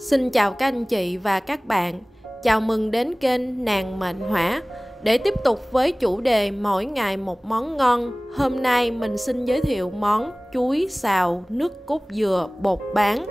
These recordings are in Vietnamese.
Xin chào các anh chị và các bạn. Chào mừng đến kênh Nàng Mệnh Hỏa. Để tiếp tục với chủ đề mỗi ngày một món ngon, hôm nay mình xin giới thiệu món chuối xào nước cốt dừa bột bán.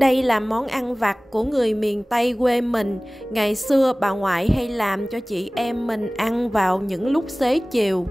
Đây là món ăn vặt của người miền Tây quê mình. Ngày xưa bà ngoại hay làm cho chị em mình ăn vào những lúc xế chiều.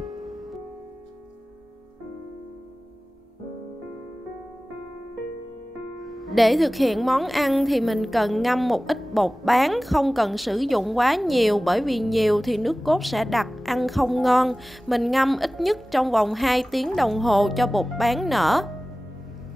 Để thực hiện món ăn thì mình cần ngâm một ít bột bán, không cần sử dụng quá nhiều bởi vì nhiều thì nước cốt sẽ đặc, ăn không ngon. Mình ngâm ít nhất trong vòng 2 tiếng đồng hồ cho bột bán nở.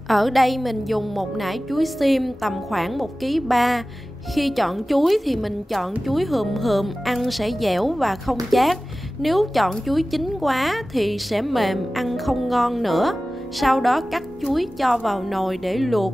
Ở đây mình dùng một nải chuối sim tầm khoảng 1 kg 3. Khi chọn chuối thì mình chọn chuối hườm hườm, ăn sẽ dẻo và không chát. Nếu chọn chuối chín quá thì sẽ mềm, ăn không ngon nữa. Sau đó cắt chuối cho vào nồi để luộc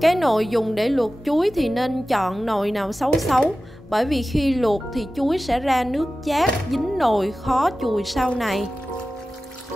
cái nồi dùng để luộc chuối thì nên chọn nồi nào xấu xấu, bởi vì khi luộc thì chuối sẽ ra nước chát, dính nồi khó chùi sau này.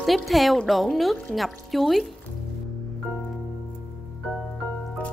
Tiếp theo, đổ nước ngập chuối.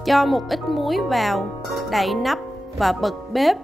Cho một ít muối vào, đậy nắp và bật bếp.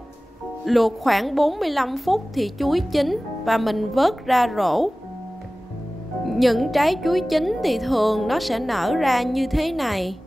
Luộc khoảng 45 phút thì chuối chín và mình vớt ra rổ. Những trái chuối chín thì thường nó sẽ nở ra như thế này.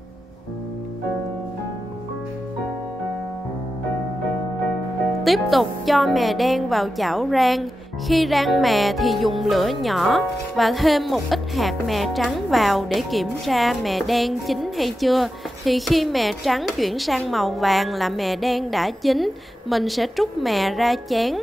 Tiếp tục cho mè đen vào chảo rang. Khi rang mè thì dùng lửa nhỏ và thêm một ít hạt mè trắng vào để kiểm tra mè đen chín hay chưa. Thì khi mè trắng chuyển sang màu vàng là mè đen đã chín, mình sẽ trút mè ra chén.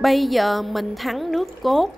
Bây giờ mình thắng nước cốt.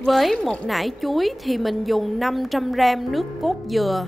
Với một nải chuối thì mình dùng 500g nước cốt dừa,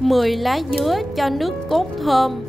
10 lá dứa cho nước cốt thơm,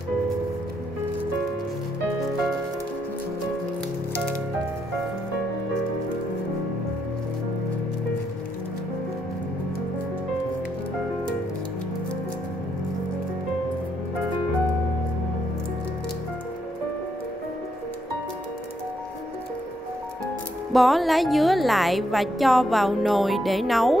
bó lá dứa lại và cho vào nồi để nấu.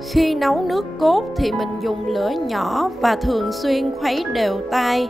Khi nấu nước cốt thì mình dùng lửa nhỏ và thường xuyên khuấy đều tay.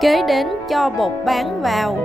Kế đến cho bột bán vào.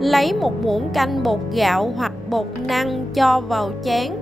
Lấy một muỗng canh bột gạo hoặc bột năng cho vào chén.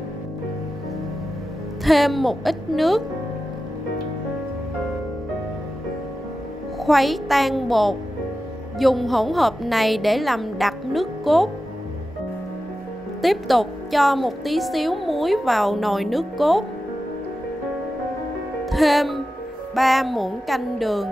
Thêm một ít nước. Khuấy tan bột. Dùng hỗn hợp này để làm đặc nước cốt. Tiếp tục cho một tí xíu muối vào nồi nước cốt. Thêm 3 muỗng canh đường.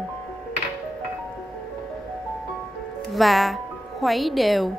Và khuấy đều.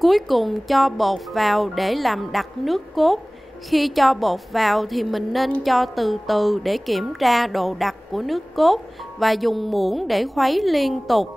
Cuối cùng cho bột vào để làm đặc nước cốt khi cho bột vào thì mình nên cho từ từ để kiểm tra độ đặc của nước cốt và dùng muỗng để khuấy liên tục.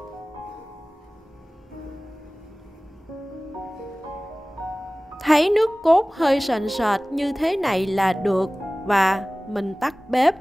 Thấy nước cốt hơi sền sệt như thế này là được và mình tắt bếp.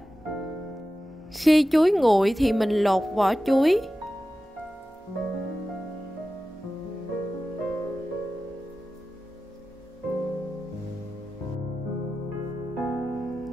Khi chuối nguội thì mình lột vỏ chuối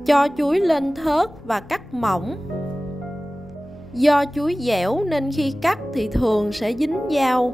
cho chuối lên thớt và cắt mỏng. Do chuối dẻo nên khi cắt thì thường sẽ dính dao.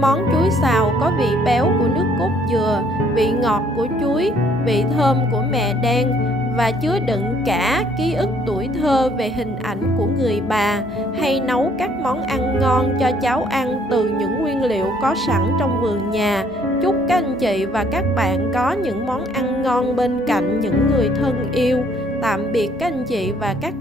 Món chuối xào có vị béo của nước cốt dừa, vị ngọt của chuối, vị thơm của mè đen và chứa đựng cả ký ức tuổi thơ về hình ảnh của người bà hay nấu các món ăn ngon cho cháu ăn từ những nguyên liệu có sẵn trong vườn nhà. Chúc các anh chị và các bạn có những món ăn ngon bên cạnh những người thân yêu. Tạm biệt các anh chị và các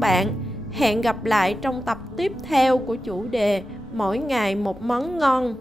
bạn. Hẹn gặp lại trong tập tiếp theo của chủ đề Mỗi ngày một món ngon.